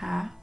tá?